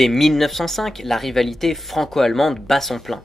Dès 1905, la rivalité franco-allemande bat son plein.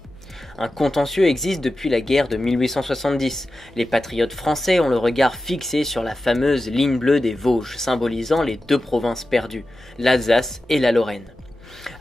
Un contentieux existe depuis la guerre de 1870. Les patriotes français ont le regard fixé sur la fameuse ligne bleue des Vosges, symbolisant les deux provinces perdues, l'Alsace et la Lorraine.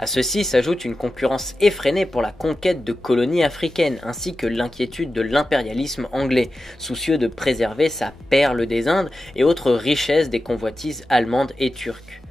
À ceci s'ajoute une concurrence effrénée pour la conquête de colonies africaines, ainsi que l'inquiétude de l'impérialisme anglais, soucieux de préserver sa perle des Indes et autres richesses des convoitises allemandes et turques.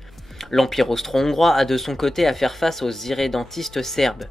L'Empire austro-hongrois a de son côté à faire face aux irrédentistes serbes,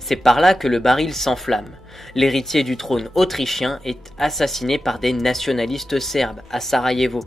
c'est par là que le baril s'enflamme. L'héritier du trône autrichien est assassiné par des nationalistes serbes à Sarajevo.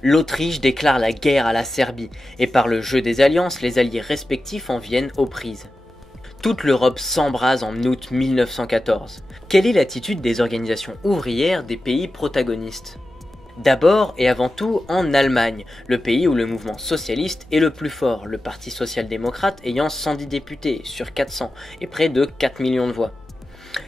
L'Autriche déclare la guerre à la Serbie, et par le jeu des alliances, les alliés respectifs en viennent aux prises. Toute l'Europe s'embrase en août 1914. Quelle est l'attitude des organisations ouvrières des pays protagonistes? D'abord et avant tout en Allemagne, le pays où le mouvement socialiste est le plus fort, le Parti social-démocrate ayant 110 députés sur 400 et près de 4 millions de voix.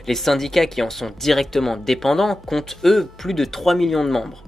Les syndicats qui en sont directement dépendants comptent eux plus de 3 millions de membres.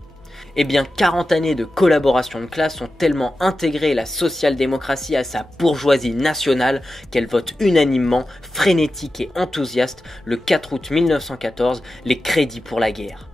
Eh bien, 40 années de collaboration de classe ont tellement intégré la social-démocratie à sa bourgeoisie nationale qu'elle vote unanimement, frénétique et enthousiaste, le 4 août 1914, les crédits pour la guerre.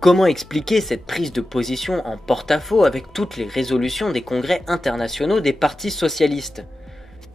Comment expliquer cette prise de position en porte-à-faux avec toutes les résolutions des congrès internationaux des partis socialistes?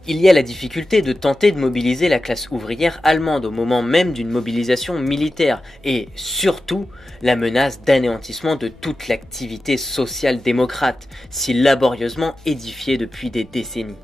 Il y a la difficulté de tenter de mobiliser la classe ouvrière allemande au moment même d'une mobilisation militaire et surtout la menace d'anéantissement de toute l'activité sociale démocrate, si laborieusement édifiée depuis des décennies.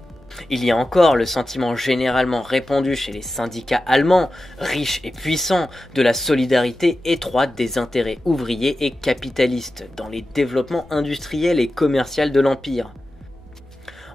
Il y a encore le sentiment généralement répandu chez les syndicats allemands, riches et puissants, de la solidarité étroite des intérêts ouvriers et capitalistes dans les développements industriels et commerciaux de l'Empire.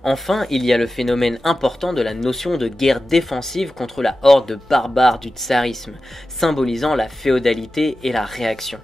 Enfin, il y a le phénomène important de la notion de guerre défensive contre la horde barbare du tsarisme, symbolisant la féodalité et la réaction.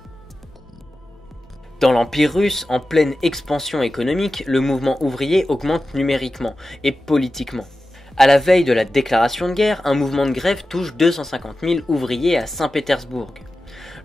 Dans l'Empire russe, en pleine expansion économique, le mouvement ouvrier augmente numériquement et politiquement. À la veille de la déclaration de guerre, un mouvement de grève touche 250 000 ouvriers à Saint-Pétersbourg.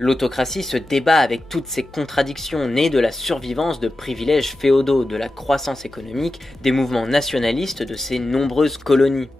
L'autocratie se débat avec toutes ces contradictions nées de la survivance de privilèges féodaux, de la croissance économique, des mouvements nationalistes de ces nombreuses colonies.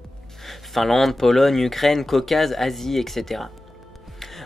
Finlande, Pologne, Ukraine, Caucase, Asie, etc.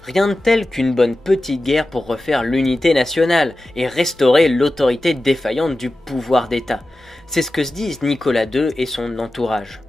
Rien de tel qu'une bonne petite guerre pour refaire l'unité nationale et restaurer l'autorité défaillante du pouvoir d'État. C'est ce que se disent Nicolas II et son entourage.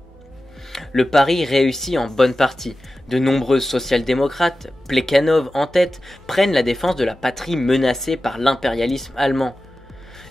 Le pari réussit en bonne partie. De nombreux social-démocrates, Plekhanov en tête, prennent la défense de la patrie menacée par l'impérialisme allemand.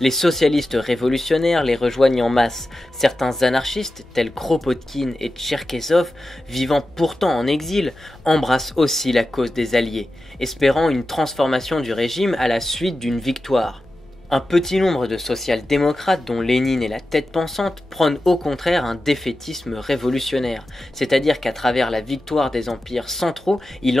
Les socialistes révolutionnaires les rejoignent en masse. Certains anarchistes, tels Kropotkin et Tcherkezov, vivant pourtant en exil, embrassent aussi la cause des Alliés, espérant une transformation du régime à la suite d'une victoire. Un petit nombre de social-démocrates, dont Lénine est la tête pensante, prônent au contraire un défaitisme révolutionnaire, c'est-à-dire qu'à travers la victoire des empires centraux, il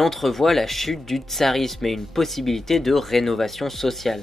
entrevoit la chute du tsarisme et une possibilité de rénovation sociale.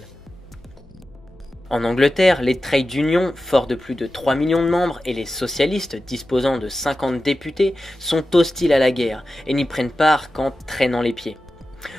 En Angleterre, les trade unions, forts de plus de 3 millions de membres, et les socialistes, disposant de 50 députés, sont hostiles à la guerre et n'y prennent part qu'en traînant les pieds.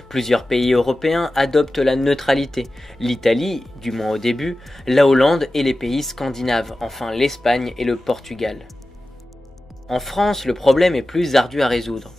Plusieurs pays européens adoptent la neutralité, l'Italie, du moins au début, la Hollande et les pays scandinaves, enfin l'Espagne et le Portugal. En France, le problème est plus ardu à résoudre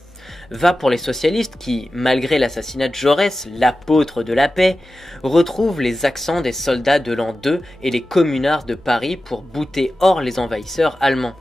va pour les socialistes qui, malgré l'assassinat de Jaurès, l'apôtre de la paix, retrouvent les accents des soldats de l'an 2 et les communards de Paris pour bouter hors les envahisseurs allemands.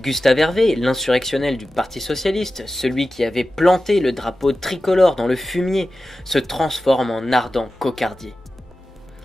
Gustave Hervé, l'insurrectionnel du Parti socialiste, celui qui avait planté le drapeau tricolore dans le fumier, se transforme en ardent cocardier.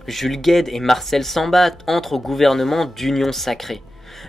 Jules Gued et Marcel Sambat entrent au gouvernement d'Union sacrée.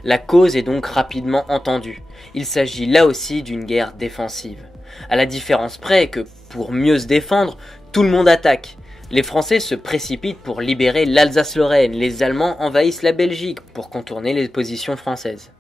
La cause est donc rapidement entendue. Il s'agit là aussi d'une guerre défensive. À la différence près que, pour mieux se défendre, tout le monde attaque. Les Français se précipitent pour libérer l'Alsace-Lorraine, les Allemands envahissent la Belgique pour contourner les positions françaises.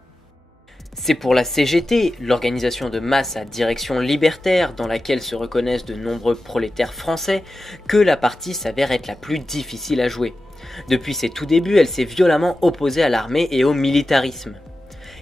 C'est pour la CGT, l'organisation de masse à direction libertaire dans laquelle se reconnaissent de nombreux prolétaires français, que la partie s'avère être la plus difficile à jouer. Depuis ses tout débuts, elle s'est violemment opposée à l'armée et au militarisme.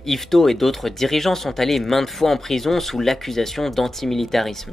Yvetot et d'autres dirigeants sont allés maintes fois en prison sous l'accusation d'antimilitarisme.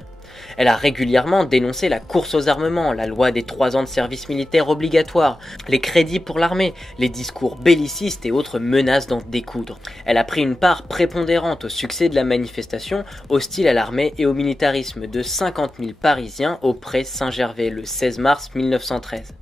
Elle a régulièrement dénoncé la course aux armements, la loi des trois ans de service militaire obligatoire, les crédits pour l'armée, les discours bellicistes et autres menaces d'en découdre. Elle a pris une part prépondérante au succès de la manifestation hostile à l'armée et au militarisme de 50 000 Parisiens auprès Saint-Gervais le 16 mars 1913.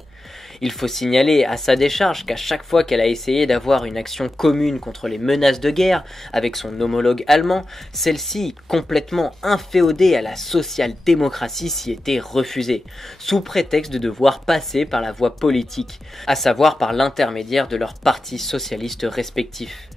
Il faut signaler à sa décharge qu'à chaque fois qu'elle a essayé d'avoir une action commune contre les menaces de guerre avec son homologue allemand, celle-ci, complètement inféodée à la social-démocratie, s'y était refusée, sous prétexte de devoir passer par la voie politique, à savoir par l'intermédiaire de leurs partis socialistes respectifs.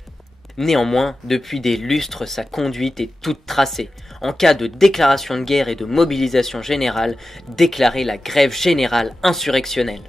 Néanmoins, depuis des lustres, sa conduite est toute tracée. En cas de déclaration de guerre et de mobilisation générale, déclarer la grève générale insurrectionnelle.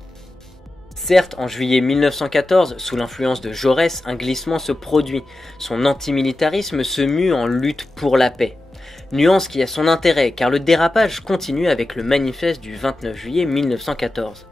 Certes, en juillet 1914, sous l'influence de Jaurès, un glissement se produit. Son antimilitarisme se mue en lutte pour la paix. Nuance qui a son intérêt, car le dérapage continue avec le manifeste du 29 juillet 1914.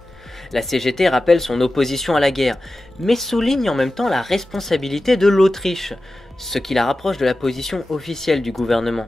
La CGT rappelle son opposition à la guerre, mais souligne en même temps la responsabilité de l'Autriche, ce qui la rapproche de la position officielle du gouvernement.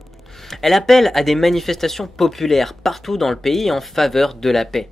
Elle appelle à des manifestations populaires partout dans le pays en faveur de la paix.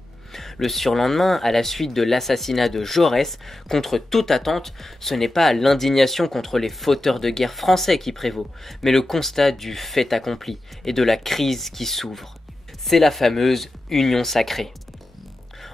Le surlendemain, à la suite de l'assassinat de Jaurès, contre toute attente, ce n'est pas l'indignation contre les fauteurs de guerre français qui prévaut, mais le constat du fait accompli et de la crise qui s'ouvre. C'est la fameuse Union sacrée.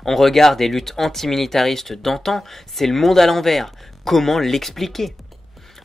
En regard des luttes antimilitaristes d'antan, c'est le monde à l'envers. Comment l'expliquer?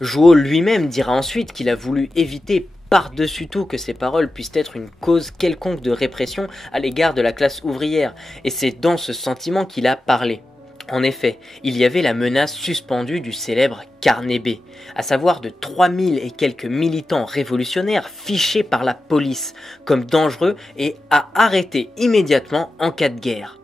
Jouot lui-même dira ensuite qu'il a voulu éviter par-dessus tout que ces paroles puissent être une cause quelconque de répression à l'égard de la classe ouvrière, et c'est dans ce sentiment qu'il a parlé. En effet, il y avait la menace suspendue du célèbre carnet B, à savoir de 3000 et quelques militants révolutionnaires fichés par la police comme dangereux et à arrêter immédiatement en cas de guerre.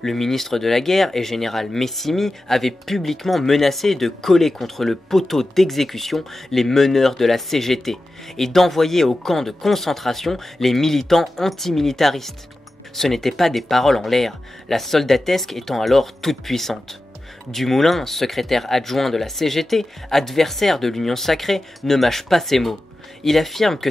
Le ministre de la guerre et général Messimi avait publiquement menacé de coller contre le poteau d'exécution les meneurs de la CGT et d'envoyer au camp de concentration les militants antimilitaristes. Ce n'étaient pas des paroles en l'air, la soldatesque étant alors toute puissante. Dumoulin, secrétaire adjoint de la CGT, adversaire de l'Union sacrée, ne mâche pas ses mots. Il affirme que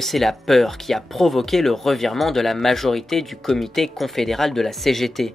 c'est la peur qui a provoqué le revirement de la majorité du comité confédéral de la CGT,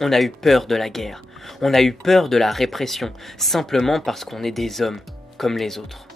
on a eu peur de la guerre, on a eu peur de la répression, simplement parce qu'on est des hommes, comme les autres.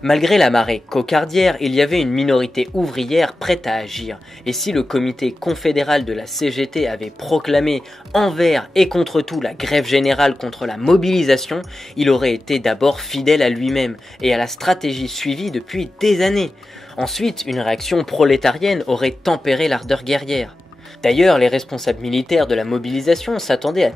Malgré la marée cocardière, il y avait une minorité ouvrière prête à agir, et si le comité confédéral de la CGT avait proclamé envers et contre tout la grève générale contre la mobilisation, il aurait été d'abord fidèle à lui-même et à la stratégie suivie depuis des années. Ensuite, une réaction prolétarienne aurait tempéré l'ardeur guerrière. D'ailleurs, les responsables militaires de la mobilisation s'attendaient à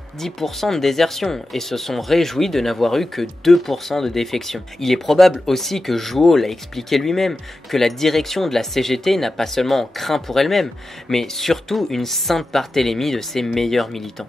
10% de désertion et se sont réjouis de n'avoir eu que 2% de défection. Il est probable aussi que Jouot l'a expliqué lui-même, que la direction de la CGT n'a pas seulement craint pour elle-même, mais surtout une sainte partélémie de ses meilleurs militants.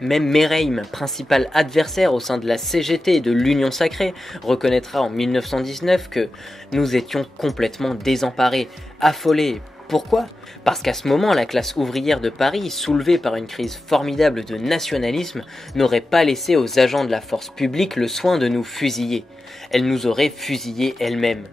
Même Mereim, principal adversaire au sein de la CGT et de l'Union Sacrée, reconnaîtra en 1919 que nous étions complètement désemparés, affolés, pourquoi? Parce qu'à ce moment, la classe ouvrière de Paris, soulevée par une crise formidable de nationalisme, n'aurait pas laissé aux agents de la force publique le soin de nous fusiller. Elle nous aurait fusillés elle-même.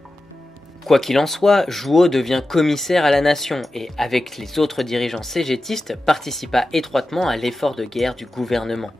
Quoi qu'il en soit, Jouot devient commissaire à la nation et, avec les autres dirigeants cégétistes, participa étroitement à l'effort de guerre du gouvernement,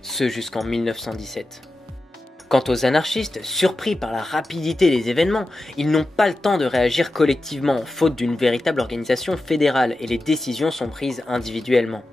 ce jusqu'en 1917. Quant aux anarchistes, surpris par la rapidité des événements, ils n'ont pas le temps de réagir collectivement, faute d'une véritable organisation fédérale, et les décisions sont prises individuellement.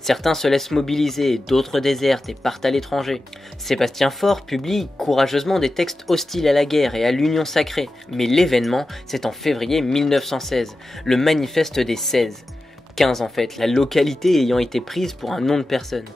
Certains se laissent mobiliser, d'autres désertent et partent à l'étranger. Sébastien Faure publie courageusement des textes hostiles à la guerre et à l'union sacrée, mais l'événement, c'est en février 1916, le manifeste des 16. 15 en fait, la localité ayant été prise pour un nom de personne,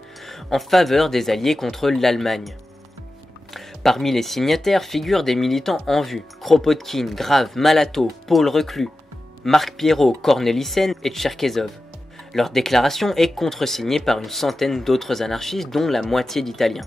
en faveur des alliés contre l'Allemagne. Parmi les signataires figurent des militants en vue Kropotkin, Grave, Malato, Paul Reclus, Marc Pierrot, Cornelissen et Tcherkezov. Leur déclaration est contresignée par une centaine d'autres anarchistes, dont la moitié d'Italiens.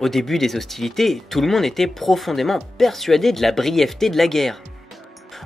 Au début des hostilités, tout le monde était profondément persuadé de la brièveté de la guerre.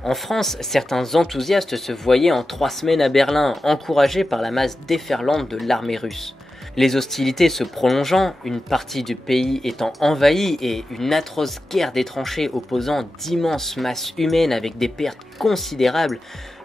En France, certains enthousiastes se voyaient en trois semaines à Berlin, encouragés par la masse déferlante de l'armée russe. Les hostilités se prolongeant, une partie du pays étant envahie et une atroce guerre des tranchées opposant d'immenses masses humaines avec des pertes considérables,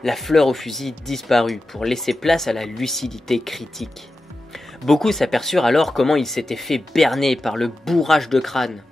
la fleur au fusil disparut pour laisser place à la lucidité critique. Beaucoup s'aperçurent alors comment ils s'étaient fait berner par le bourrage de crâne.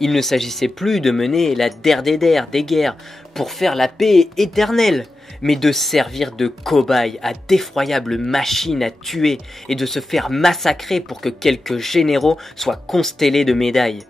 Il ne s'agissait plus de mener la der des des guerres pour faire la paix éternelle, mais de servir de cobaye à d'effroyables machines à tuer et de se faire massacrer pour que quelques généraux soient constellés de médailles.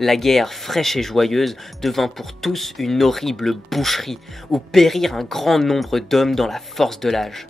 La guerre fraîche et joyeuse devint pour tous une horrible boucherie où périrent un grand nombre d'hommes dans la force de l'âge.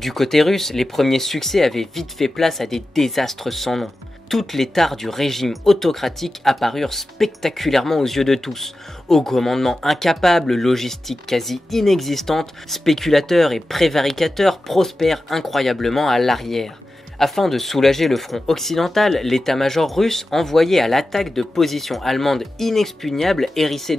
Du côté russe, les premiers succès avaient vite fait place à des désastres sans nom toutes les tares du régime autocratique apparurent spectaculairement aux yeux de tous. Au commandement incapable, logistique quasi inexistante, spéculateurs et prévaricateurs prospèrent incroyablement à l'arrière. Afin de soulager le front occidental, l'état-major russe envoyait à l'attaque de positions allemandes inexpugnables hérissées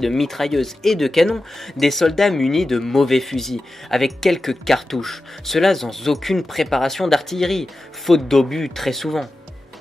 de mitrailleuses et de canons des soldats munis de mauvais fusils, avec quelques cartouches, cela sans aucune préparation d'artillerie, faute d'obus très souvent.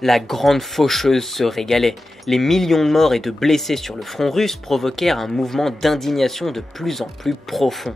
La grande faucheuse se régalait. Les millions de morts et de blessés sur le front russe provoquèrent un mouvement d'indignation de plus en plus profond.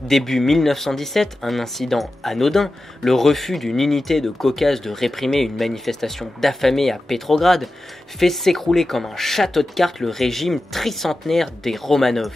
Début 1917, un incident anodin, le refus d'une unité de Caucase de réprimer une manifestation d'affamés à Pétrograd, fait s'écrouler comme un château de cartes le régime tricentenaire des Romanov.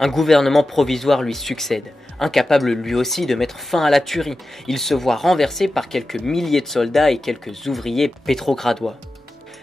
Un gouvernement provisoire lui succède, incapable lui aussi de mettre fin à la tuerie. Il se voit renversé par quelques milliers de soldats et quelques ouvriers pétrogradois.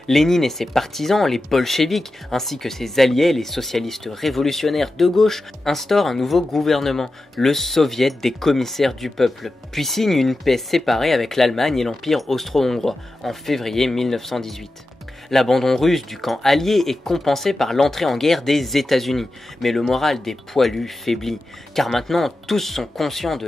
Lénine et ses partisans, les bolcheviks, ainsi que ses alliés, les socialistes révolutionnaires de gauche, instaurent un nouveau gouvernement, le Soviet des commissaires du peuple, puis signent une paix séparée avec l'Allemagne et l'Empire austro-hongrois en février 1918. L'abandon russe du camp allié est compensé par l'entrée en guerre des États-Unis, mais le moral des poilus faiblit, car maintenant tous sont conscients de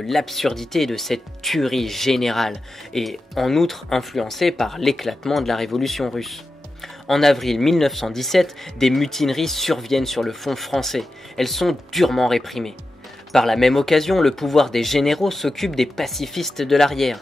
l'absurdité de cette tuerie générale, et en outre influencés par l'éclatement de la révolution russe. En avril 1917, des mutineries surviennent sur le front français. Elles sont durement réprimées. Par la même occasion, le pouvoir des généraux s'occupe des pacifistes de l'arrière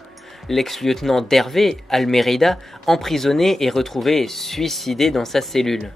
l'ex-lieutenant d'Hervé, Almeida, emprisonné et retrouvé suicidé dans sa cellule.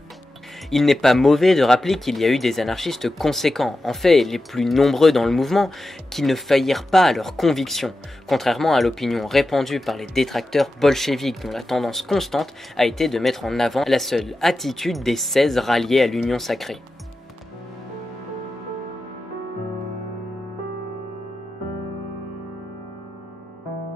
Il n'est pas mauvais de rappeler qu'il y a eu des anarchistes conséquents, en fait les plus nombreux dans le mouvement, qui ne faillirent pas à leurs convictions, contrairement à l'opinion répandue par les détracteurs bolcheviques dont la tendance constante a été de mettre en avant la seule attitude des 16 ralliés à l'Union sacrée.